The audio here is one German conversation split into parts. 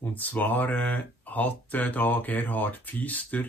Und zwar äh, hat da Gerhard Pfister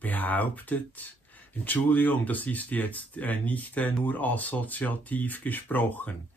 behauptet, Entschuldigung, das ist jetzt äh, nicht äh, nur assoziativ gesprochen.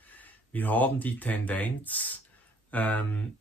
Wir haben die Tendenz, ähm,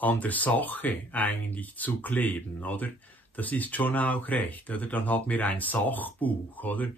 an der Sache eigentlich zu kleben, oder? Das ist schon auch recht, oder? Dann hat wir ein Sachbuch, oder?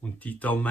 Und die, dann,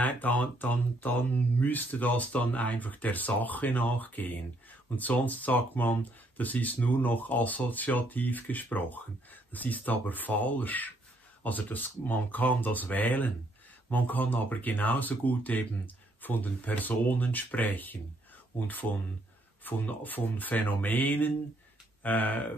dann, dann müsste das dann einfach der Sache nachgehen. Und sonst sagt man, das ist nur noch assoziativ gesprochen. Das ist aber falsch. Also das, man kann das wählen. Man kann aber genauso gut eben von den Personen sprechen und von, von, von Phänomenen, äh,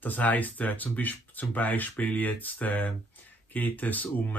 das heißt, äh, zum, Beispiel jetzt äh, geht es um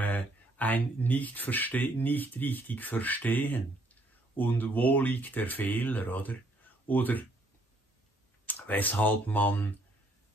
ein nicht, nicht richtig verstehen. Und wo liegt der Fehler, oder? Oder weshalb man,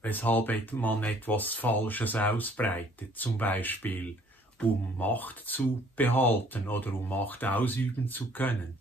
weshalb man etwas Falsches ausbreitet, zum Beispiel um Macht zu behalten oder um Macht ausüben zu können.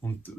Und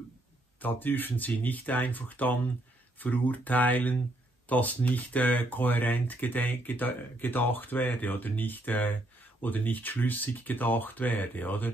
da dürfen Sie nicht einfach dann verurteilen, dass nicht äh, kohärent gedacht werde oder nicht, äh, oder nicht schlüssig gedacht werde, oder?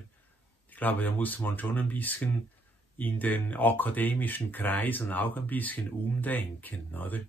Ich glaube, da muss man schon ein bisschen in den akademischen Kreisen auch ein bisschen umdenken, oder?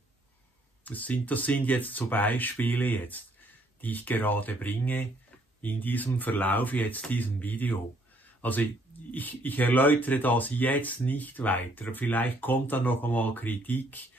Das sind, das sind jetzt so Beispiele jetzt, die ich gerade bringe in diesem Verlauf jetzt diesem Video. Also ich, ich erläutere das jetzt nicht weiter. Vielleicht kommt dann noch einmal Kritik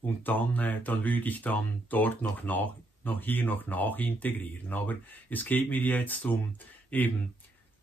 und dann, äh, dann würde ich dann dort noch nach, noch hier noch nachintegrieren. Aber es geht mir jetzt um eben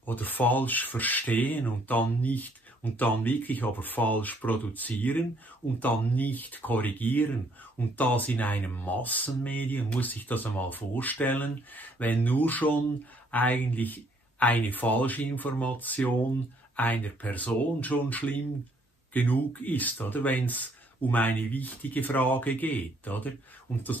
oder falsch verstehen und dann nicht und dann wirklich aber falsch produzieren und dann nicht korrigieren und das in einem Massenmedium muss ich das einmal vorstellen, wenn nur schon eigentlich eine falsche Information einer Person schon schlimm genug ist, oder wenn es um eine wichtige Frage geht, oder? Und das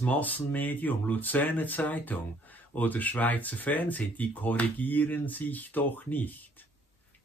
Massenmedium, Luzerner Zeitung oder Schweizer Fernsehen, die korrigieren sich doch nicht.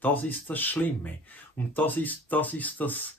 Das ist das Schlimme. Und das ist, das ist das,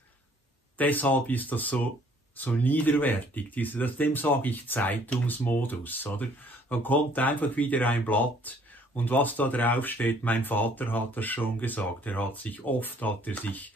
deshalb ist das so, so niederwertig. Diese, dem sage ich Zeitungsmodus, oder? Dann kommt einfach wieder ein Blatt, und was da drauf steht, mein Vater hat das schon gesagt. Er hat sich oft, hat er sich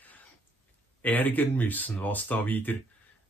ärgern müssen, was da wieder,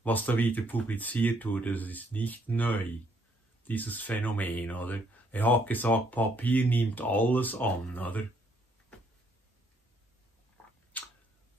was da wieder publiziert wurde. Das ist nicht neu, dieses Phänomen, oder? Er hat gesagt, Papier nimmt alles an, oder?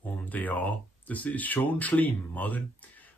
Und ja, das ist schon schlimm, oder?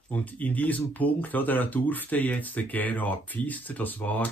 Und in diesem Punkt, oder, da durfte jetzt der Gerhard Pfister, das war,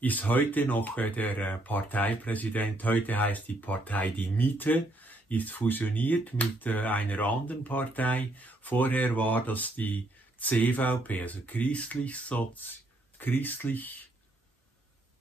ist heute noch äh, der äh, Parteipräsident, heute heißt die Partei Die Mitte, ist fusioniert mit äh, einer anderen Partei. Vorher war das die CVP, also christlich, Sozi christlich,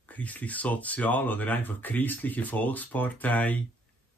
christlich sozial oder einfach christliche Volkspartei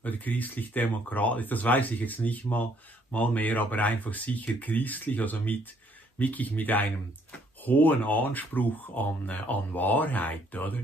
oder christlich demokratisch. Das weiß ich jetzt nicht mal, mal mehr, aber einfach sicher christlich, also mit, wirklich mit einem hohen Anspruch an, an Wahrheit, oder?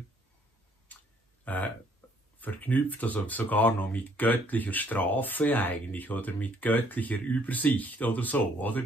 Äh, verknüpft, also sogar noch mit göttlicher Strafe eigentlich oder mit göttlicher Übersicht oder so, oder?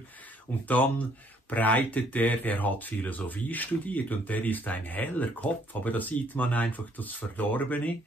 Und dann breitet der, der hat Philosophie studiert und der ist ein heller Kopf, aber da sieht man einfach das Verdorbene.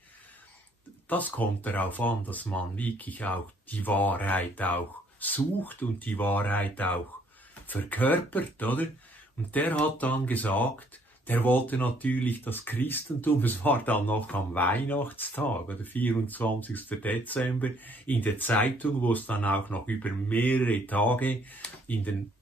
Das kommt darauf an, dass man wirklich auch die Wahrheit auch sucht und die Wahrheit auch verkörpert, oder? Und der hat dann gesagt, der wollte natürlich das Christentum, es war dann noch am Weihnachtstag, oder 24. Dezember, in der Zeitung, wo es dann auch noch über mehrere Tage in den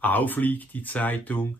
aufliegt, die Zeitung,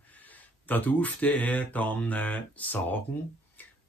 da durfte er dann äh, sagen,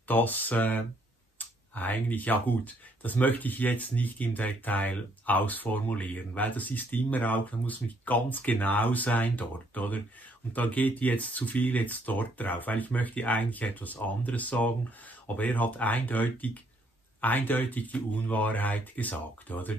dass äh, eigentlich, ja gut, das möchte ich jetzt nicht im Detail ausformulieren, weil das ist immer auch, da muss man ganz genau sein dort, oder? Und da geht jetzt zu viel jetzt dort drauf, weil ich möchte eigentlich etwas anderes sagen, aber er hat eindeutig, eindeutig die Unwahrheit gesagt, oder?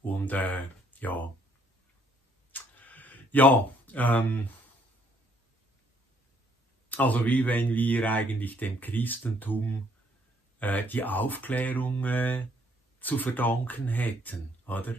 Und äh, ja, ja, ähm, also wie wenn wir eigentlich dem Christentum äh, die Aufklärung äh, zu verdanken hätten, oder?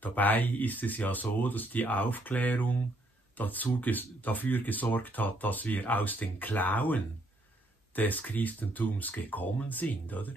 Dabei ist es ja so, dass die Aufklärung dazu, dafür gesorgt hat, dass wir aus den Klauen des Christentums gekommen sind, oder?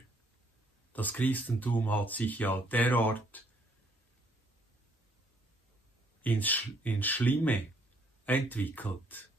Das Christentum hat sich ja derart ins, ins Schlimme entwickelt.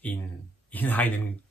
In, in einen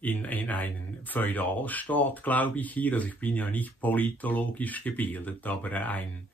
in, in einen Feudalstaat, glaube ich hier. Also ich bin ja nicht politologisch gebildet, aber ein,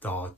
da,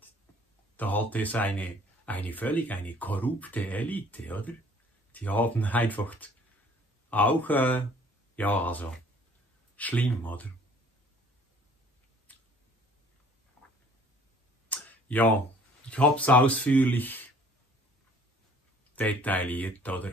da hat es eine, eine völlig eine korrupte Elite, oder? Die haben einfach auch, äh, ja, also schlimm, oder? Ja, ich habe es ausführlich detailliert, oder?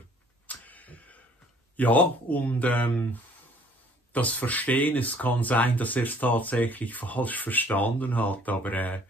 Ja, und ähm, das Verstehen, es kann sein, dass er es tatsächlich falsch verstanden hat, aber äh,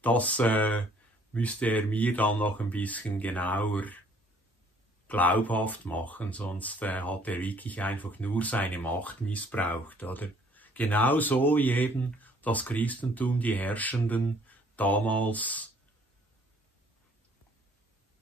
das äh, müsste er mir dann noch ein bisschen genauer glaubhaft machen, sonst äh, hat er wirklich einfach nur seine Macht missbraucht, oder? Genauso wie eben das Christentum die Herrschenden damals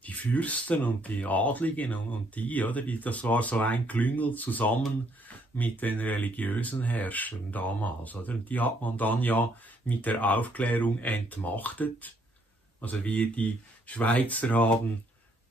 die Fürsten und die Adligen und, die, oder? Das war so ein Klüngel zusammen mit den religiösen Herrschern damals, oder? Und die hat man dann ja mit der Aufklärung entmachtet. Also wir die Schweizer haben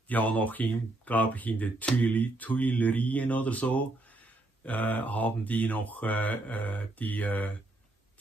ja noch in, glaube ich, in den Tuilerien oder so, äh, haben die noch äh, äh, die äh,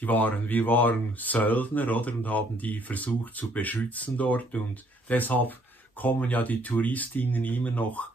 die waren, wir waren Söldner, oder, und haben die versucht zu beschützen dort und deshalb kommen ja die Touristinnen immer noch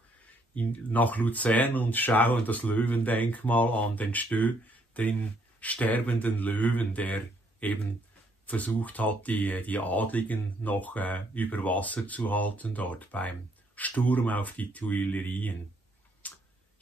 in, nach Luzern und schauen das Löwendenkmal an, den, Stö, den sterbenden Löwen, der eben versucht hat, die, die Adligen noch äh, über Wasser zu halten dort beim Sturm auf die Tuilerien.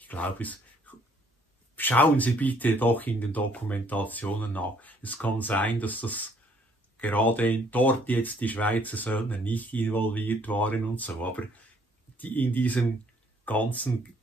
Ich glaube, es, schauen Sie bitte doch in den Dokumentationen nach. Es kann sein, dass das gerade dort jetzt die Schweizer Söldner nicht involviert waren und so, aber die in diesen ganzen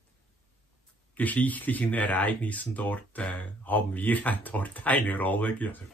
geschichtlichen Ereignissen dort äh, haben wir dort eine Rolle, also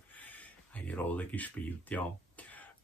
eine Rolle gespielt, ja.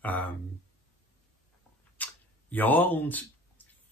Ähm, ja, und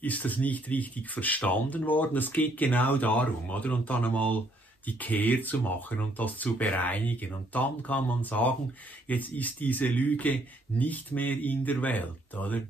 ist das nicht richtig verstanden worden? Es geht genau darum, oder? Und dann einmal die Kehr zu machen und das zu bereinigen. Und dann kann man sagen, jetzt ist diese Lüge nicht mehr in der Welt, oder?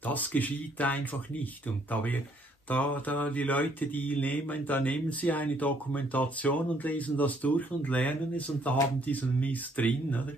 Das geschieht einfach nicht. Und da wir, da, da die Leute, die nehmen, da nehmen sie eine Dokumentation und lesen das durch und lernen es und da haben diesen Mist drin, oder?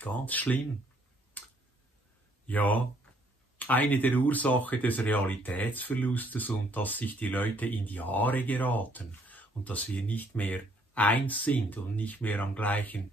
Ganz schlimm. Ja, eine der Ursachen des Realitätsverlustes und dass sich die Leute in die Haare geraten und dass wir nicht mehr eins sind und nicht mehr am gleichen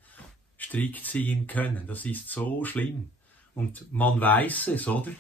Strick ziehen können. Das ist so schlimm. Und man weiß es, oder?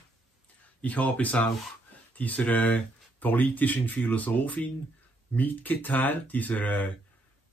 Ich habe es auch dieser äh, politischen Philosophin mitgeteilt, dieser äh,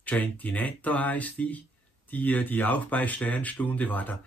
Gentinetta heißt die, die, äh, die auch bei Sternstunde war da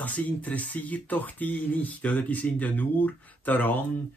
das interessiert doch die nicht, oder? Die sind ja nur daran,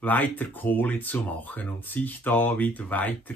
weiter Kohle zu machen und sich da wieder weiter,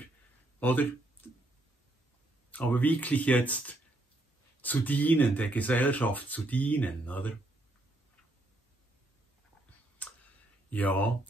oder? Aber wirklich jetzt zu dienen, der Gesellschaft zu dienen, oder? Ja,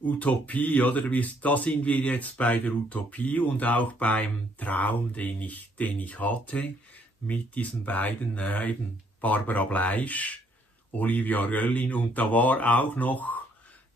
Utopie, oder? Da sind wir jetzt bei der Utopie und auch beim Traum, den ich, den ich hatte, mit diesen beiden, äh, eben Barbara Bleisch, Olivia Röllin und da war auch noch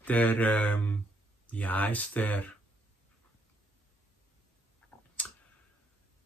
der, ähm, wie heißt der,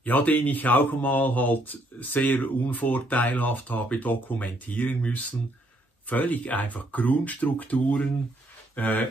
ja, den ich auch mal halt sehr unvorteilhaft habe dokumentieren müssen, völlig einfach Grundstrukturen äh,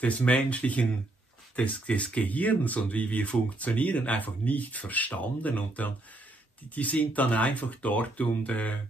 des menschlichen, des, des Gehirns und wie wir funktionieren einfach nicht verstanden. Und dann, die, die sind dann einfach dort und äh,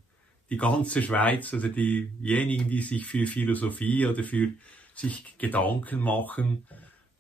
die ganze Schweiz, also diejenigen, die sich für Philosophie oder für sich Gedanken machen,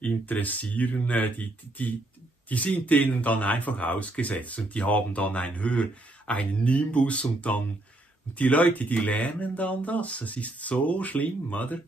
interessieren, äh, die, die, die sind denen dann einfach ausgesetzt und die haben dann ein höher, einen Nimbus und dann, und die Leute, die lernen dann das. Es ist so schlimm, oder?